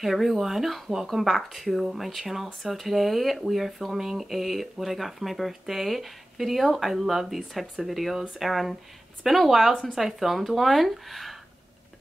Hey everyone, welcome back to my channel. So today we are filming a what I got for my birthday video. I love these types of videos and it's been a while since I filmed one.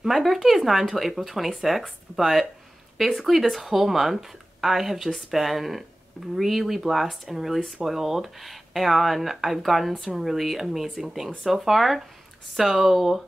My birthday is not until April 26th, but basically this whole month I have just been really blessed and really spoiled and I've gotten some really amazing things so far. So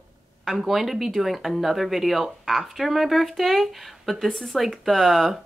I'm going to be doing another video after my birthday, but this is like the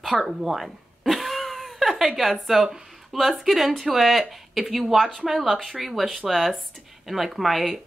part one, I guess. So let's get into it. If you watch my luxury wish list and like my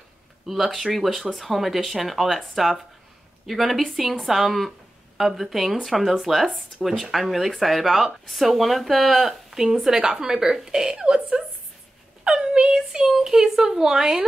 luxury wish list home edition, all that stuff, you're going to be seeing some of the things from those lists, which I'm really excited about. So one of the things that I got for my birthday was this amazing case of wine.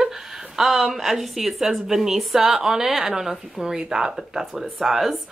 Um, as you see, it says Venissa on it. I don't know if you can read that, but that's what it says.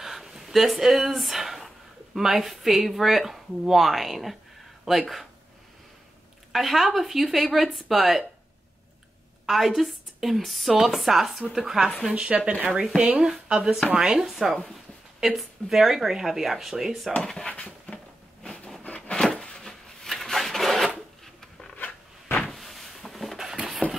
This is my favorite wine. Like, I have a few favorites, but I just am so obsessed with the craftsmanship and everything of this wine. So, it's very, very heavy actually. So,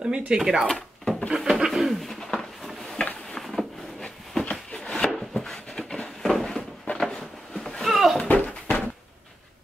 Let me take it out.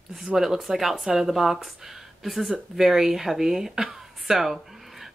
this is what it looks like outside of the box. This is very heavy, so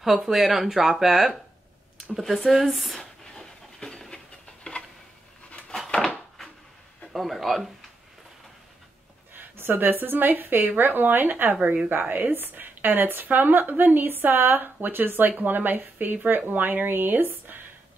hopefully I don't drop it. But this is, oh my God. So this is my favorite wine ever, you guys. And it's from Venissa, which is like one of my favorite wineries.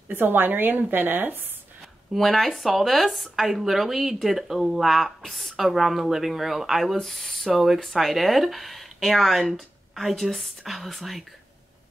It's a winery in Venice. When I saw this, I literally did laps around the living room. I was so excited. And I just, I was like,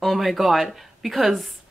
oh my God. Because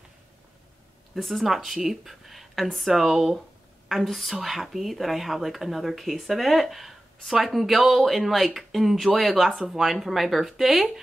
this is not cheap. And so I'm just so happy that I have like another case of it so I can go and like enjoy a glass of wine for my birthday.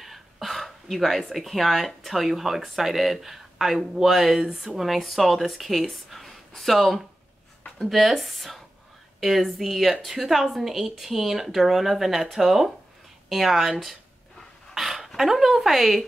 You guys, I can't tell you how excited I was when I saw this case. So this is the 2018 Dorona Veneto and I don't know if I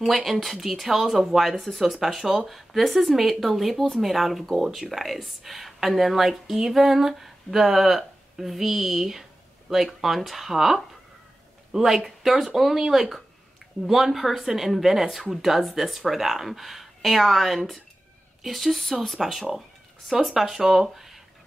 went into details of why this is so special. This is made, the label's made out of gold, you guys. And then like even the V like on top. Like there's only like one person in Venice who does this for them. And it's just so special. So special.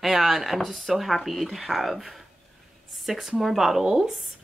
And I'm just so happy to have six more bottles.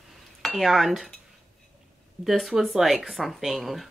And this was like something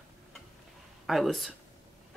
I was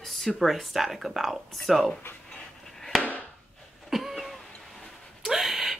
super ecstatic about. So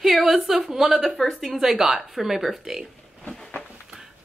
here was the, one of the first things I got for my birthday.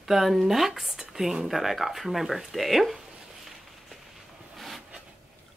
The next thing that I got for my birthday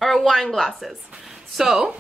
are wine glasses. So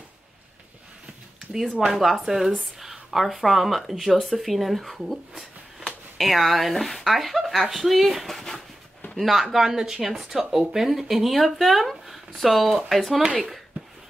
these wine glasses are from Josephinen Hutte. And I have actually not gotten the chance to open any of them. So I just want to like,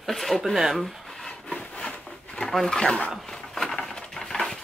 let's open them on camera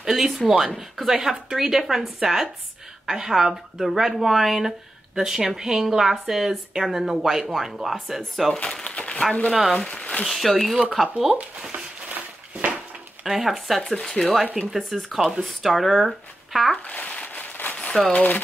at least one because I have three different sets. I have the red wine, the champagne glasses, and then the white wine glasses. So I'm gonna just show you a couple. And I have sets of two. I think this is called the starter pack. So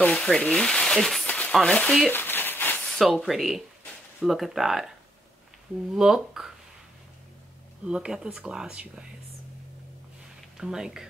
so pretty. It's honestly so pretty. Look at that. Look, look at this glass, you guys. I'm like,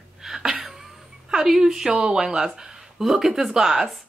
how do you show a wine glass? Look at this glass.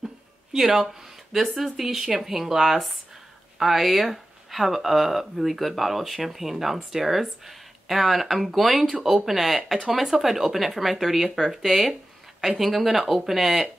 you know, this is the champagne glass. I have a really good bottle of champagne downstairs and I'm going to open it. I told myself I'd open it for my 30th birthday I think I'm gonna open it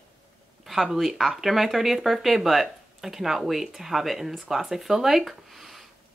probably after my 30th birthday, but I cannot wait to have it in this glass. I feel like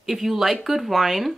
if you like good wine,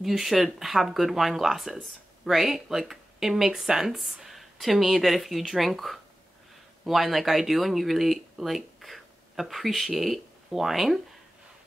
you should have good wine glasses, right? Like it makes sense to me that if you drink wine like I do and you really like appreciate wine,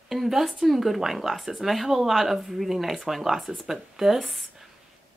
invest in good wine glasses. And I have a lot of really nice wine glasses, but this,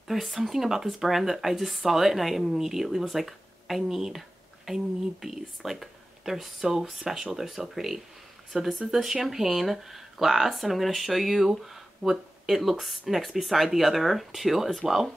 there's something about this brand that I just saw it and I immediately was like, I need, I need these. Like they're so special, they're so pretty. So this is the champagne glass and I'm gonna show you what it looks next beside the other two as well.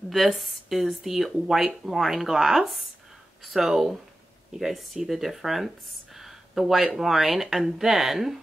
This is the white wine glass. So you guys see the difference. The white wine and then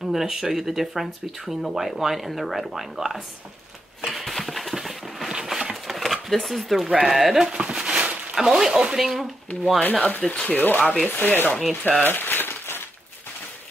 I'm to show you the difference between the white wine and the red wine glass. This is the red. I'm only opening one of the two. Obviously, I don't need to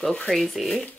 go crazy.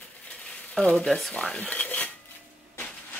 Oh, this one.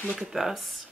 Look at this.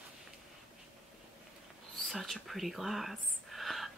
Such a pretty glass.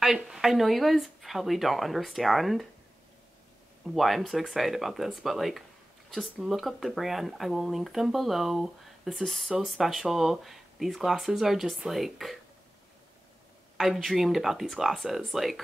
I, I know you guys probably don't understand why I'm so excited about this, but like, just look up the brand. I will link them below. This is so special. These glasses are just like, I've dreamed about these glasses. Like,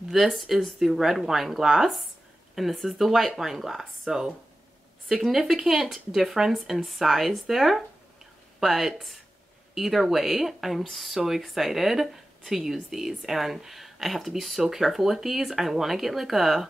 this is the red wine glass and this is the white wine glass. So significant difference in size there, but either way, I'm so excited to use these and I have to be so careful with these. I want to get like a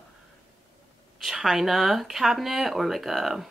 china cabinet or like a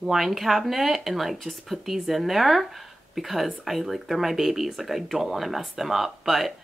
wine cabinet and like just put these in there because I like they're my babies. Like I don't want to mess them up. But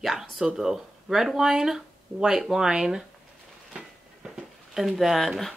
yeah so the red wine white wine and then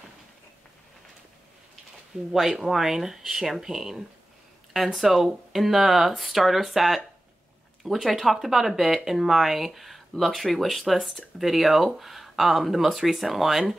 white wine champagne. And so in the starter set which I talked about a bit in my luxury wish list video um, the most recent one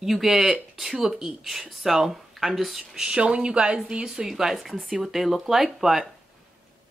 you get two of each. So I'm just showing you guys these so you guys can see what they look like but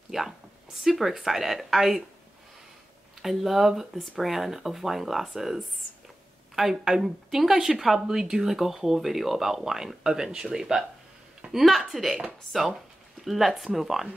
yeah super excited. I I love this brand of wine glasses. I, I think I should probably do like a whole video about wine eventually but not today. So let's move on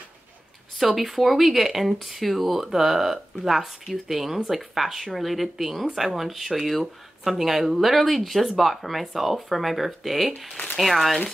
so before we get into the last few things, like fashion related things, I wanted to show you something I literally just bought for myself for my birthday. And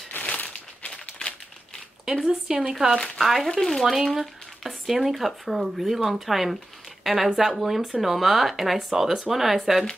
it is a Stanley Cup. I have been wanting a Stanley Cup for a really long time. And I was at Williams Sonoma and I saw this one and I said,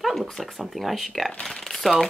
that looks like something I should get. So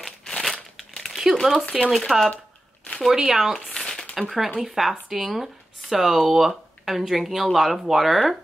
cute little Stanley Cup, 40 ounce. I'm currently fasting so I'm drinking a lot of water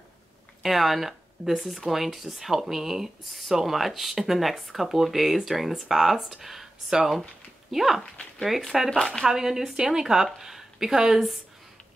and this is going to just help me so much in the next couple of days during this fast. So yeah, very excited about having a new Stanley Cup because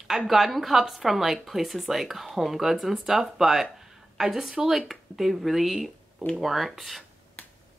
I've gotten cups from like places like Home Goods and stuff, but I just feel like they really weren't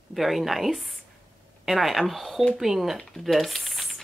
very nice. And I am hoping this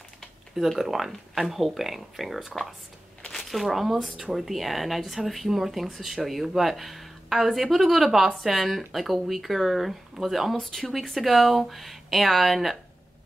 is a good one. I'm hoping, fingers crossed. So we're almost toward the end. I just have a few more things to show you, but I was able to go to Boston like a week or was it almost two weeks ago? And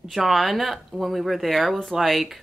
John, when we were there, was like,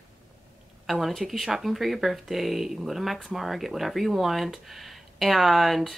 I want to take you shopping for your birthday. You can go to Max Mara, get whatever you want. And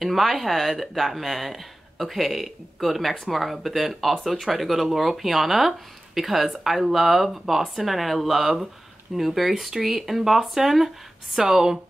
in my head, that meant, okay, go to Max Mara, but then also try to go to Loro Piana because I love Boston and I love Newbury Street in Boston. So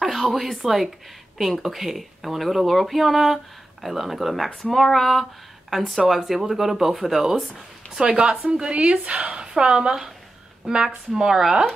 I always like think, okay, I want to go to Loro Piana. I want to go to Max Mara. And so I was able to go to both of those. So I got some goodies from Max Mara.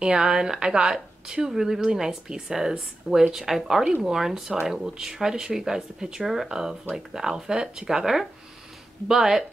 And I got two really, really nice pieces, which I've already worn. So I will try to show you guys the picture of like the outfit together. But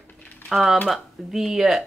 um, the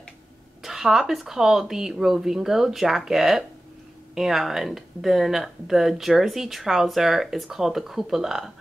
top is called the Rovingo jacket and then the jersey trouser is called the cupola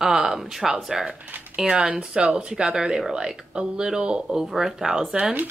um, trouser and so together they were like a little over a thousand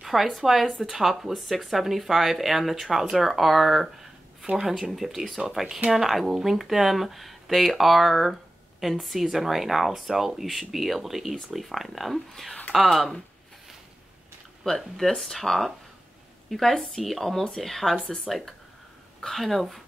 price wise the top was 675 and the trouser are 450 so if I can I will link them they are in season right now. So you should be able to easily find them. Um, but this top, you guys see almost it has this like kind of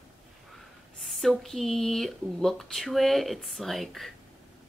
silky look to it. It's like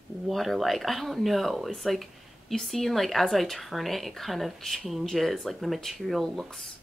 water-like. I don't know. It's like you see in like as I turn it, it kind of changes. Like the material looks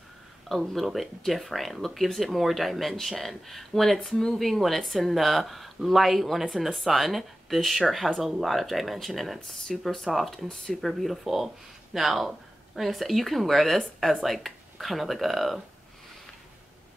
a little bit different. Look, gives it more dimension. When it's moving, when it's in the light, when it's in the sun, this shirt has a lot of dimension and it's super soft and super beautiful. Now, like I said, you can wear this as like kind of like a,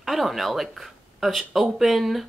I don't know, like a open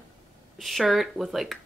shirt with like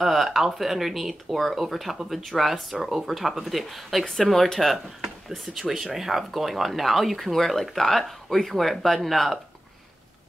a outfit underneath or over top of a dress or over top of a day like similar to the situation I have going on now you can wear it like that or you can wear it button up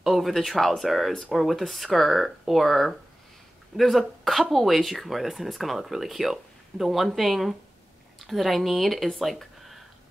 over the trousers or with a skirt or there's a couple ways you can wear this and it's gonna look really cute. The one thing that I need is like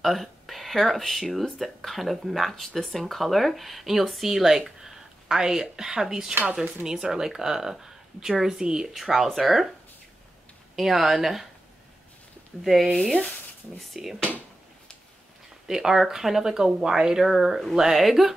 a pair of shoes that kind of match this in color. And you'll see like I have these trousers and these are like a jersey trouser. And they let me see. They are kind of like a wider leg. Let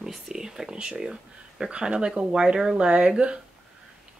me see if i can show you. They're kind of like a wider leg.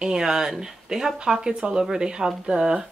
And they have pockets all over. They have the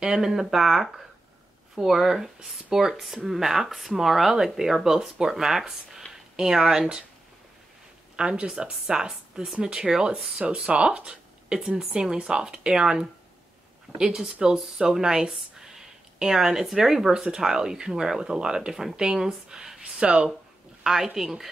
m in the back for sports max mara like they are both sport max and i'm just obsessed. This material is so soft. It's insanely soft and it just feels so nice and it's very versatile. You can wear it with a lot of different things. So i think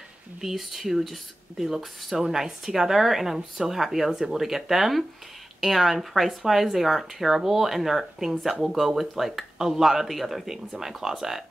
these two just they look so nice together and i'm so happy i was able to get them and price wise they aren't terrible and they're things that will go with like a lot of the other things in my closet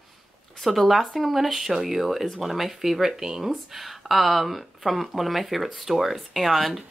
so the last thing i'm going to show you is one of my favorite things um, from one of my favorite stores and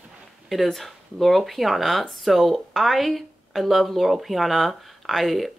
it is Loro Piana. So I I love Loro Piana. I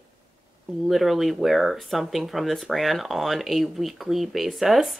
literally wear something from this brand on a weekly basis.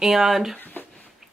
And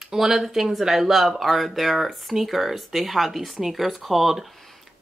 one of the things that I love are their sneakers. They have these sneakers called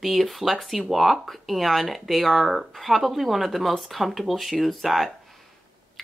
the Flexy Walk and they are probably one of the most comfortable shoes that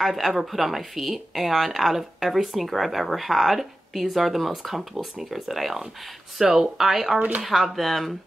I've ever put on my feet and out of every sneaker I've ever had these are the most comfortable sneakers that I own. So I already have them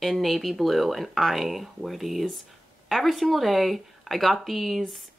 in navy blue and I wear these every single day. I got these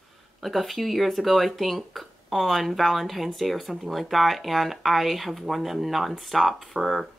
like a few years ago, I think on Valentine's Day or something like that. And I have worn them nonstop for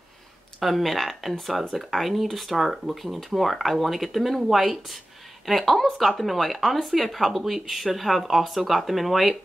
a minute. And so I was like, I need to start looking into more. I want to get them in white. And I almost got them in white. Honestly, I probably should have also got them in white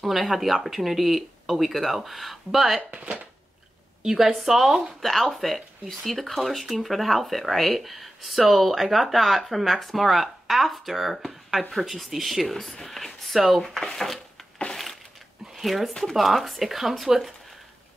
when I had the opportunity a week ago. But you guys saw the outfit. You see the color scheme for the outfit, right? So I got that from Max Mara after I purchased these shoes. So here's the box. It comes with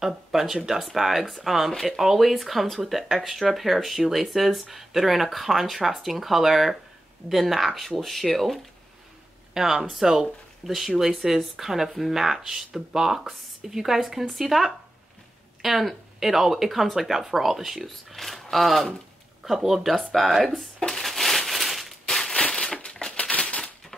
a bunch of dust bags. Um, it always comes with the extra pair of shoelaces that are in a contrasting color than the actual shoe. Um, so the shoelaces kind of match the box, if you guys can see that. And it all it comes like that for all the shoes. Um, couple of dust bags.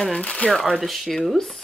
And then here are the shoes.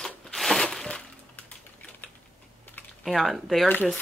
And they are just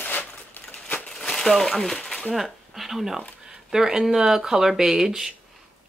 so, I'm gonna, I don't know. They're in the color beige.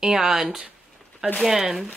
And again,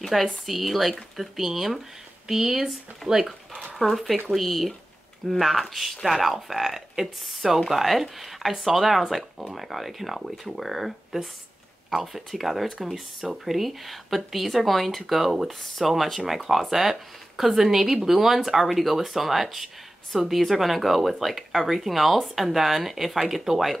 you guys see like the theme. These like perfectly match that outfit. It's so good. I saw that I was like, oh my god, I cannot wait to wear this outfit together. It's gonna be so pretty. But these are going to go with so much in my closet because the navy blue ones already go with so much. So these are gonna go with like everything else. And then if I get the white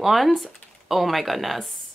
ones, oh my goodness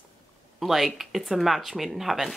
like it's a match made in heaven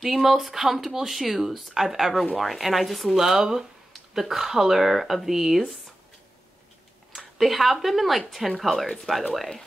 the most comfortable shoes I've ever worn and I just love the color of these they have them in like 10 colors by the way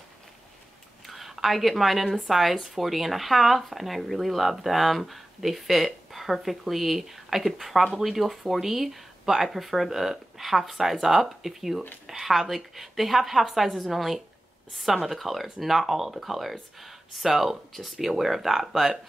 I get mine in the size 40 and a half and I really love them they fit perfectly I could probably do a 40 but I prefer the half size up if you have like, they have half sizes in only some of the colors, not all of the colors. So just be aware of that. But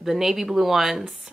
the navy blue ones,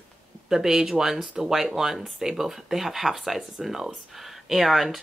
the beige ones, the white ones, they both, they have half sizes in those. And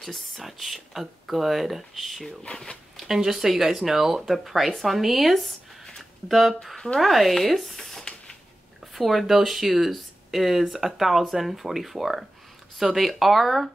just such a good shoe. And just so you guys know, the price on these, the price for those shoes is a thousand forty-four. So they are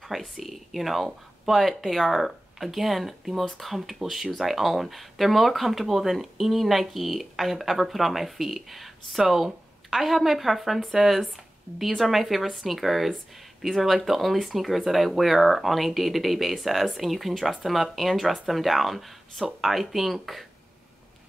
pricey, you know, but they are again the most comfortable shoes I own. They're more comfortable than any Nike I have ever put on my feet. So I have my preferences. These are my favorite sneakers. These are like the only sneakers that I wear on a day-to-day -day basis and you can dress them up and dress them down. So I think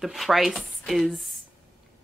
the price is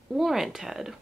warranted.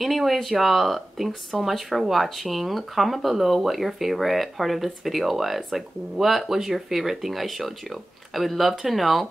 Anyways, y'all, thanks so much for watching. Comment below what your favorite part of this video was. Like, what was your favorite thing I showed you? I would love to know.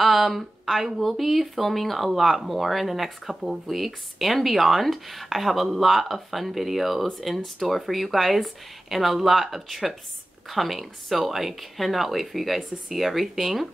Um, I will be filming a lot more in the next couple of weeks and beyond. I have a lot of fun videos in store for you guys and a lot of trips coming. So I cannot wait for you guys to see everything.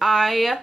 I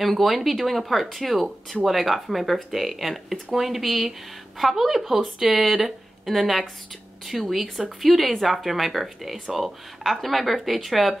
am going to be doing a part two to what I got for my birthday and it's going to be probably posted in the next two weeks, a few days after my birthday. So after my birthday trip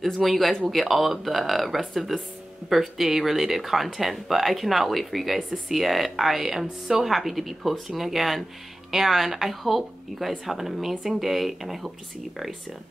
is when you guys will get all of the rest of this birthday related content but I cannot wait for you guys to see it. I am so happy to be posting again and I hope you guys have an amazing day and I hope to see you very soon.